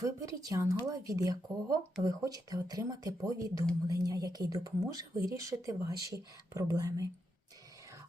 Виберіть янгола, від якого ви хочете отримати повідомлення, який допоможе вирішити ваші проблеми.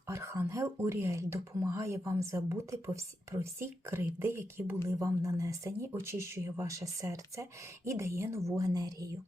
Архангел Уріель допомагає вам забути про всі кривди, які були вам нанесені, очищує ваше серце і дає нову енергію.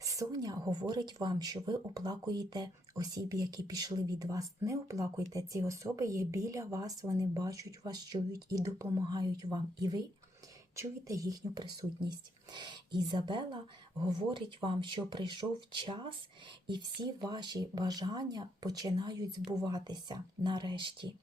Соня говорить вам, що ви оплакуєте осіб, які пішли від вас. Не оплакуйте ці особи, є біля вас, вони бачать вас, чують і допомагають вам. І ви чуєте їхню присутність. Ізабела говорить вам, що прийшов час, і всі ваші бажання починають збуватися нарешті.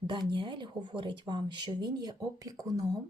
Даніель говорить вам, що він є опікуном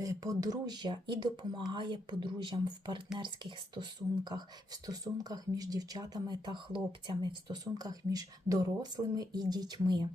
е, подружжя і допомагає подружжям в партнерських стосунках, в стосунках між дівчатами та хлопцями, в стосунках між дорослими і дітьми.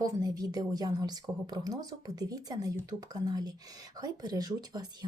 Повне відео янгольського прогнозу подивіться на YouTube каналі. Хай бережуть вас